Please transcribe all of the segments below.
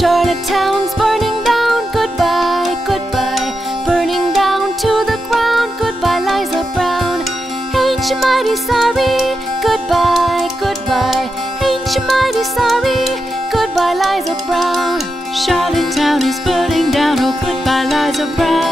Charlottetown's burning down. Goodbye, goodbye. Burning down to the ground. Goodbye, Liza Brown. Ain't you mighty sorry? Goodbye, goodbye. Ain't you mighty sorry? Goodbye, Liza Brown. Charlottetown is burning down. Oh, goodbye, Liza Brown.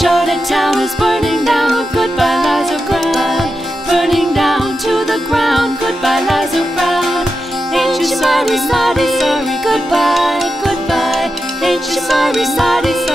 Brown. town is burning down. Goodbye, Liza Brown. Burning down to the ground. Goodbye, Liza Brown. Ain't you sorry, mighty sorry? Goodbye, goodbye. Ain't you sorry, mighty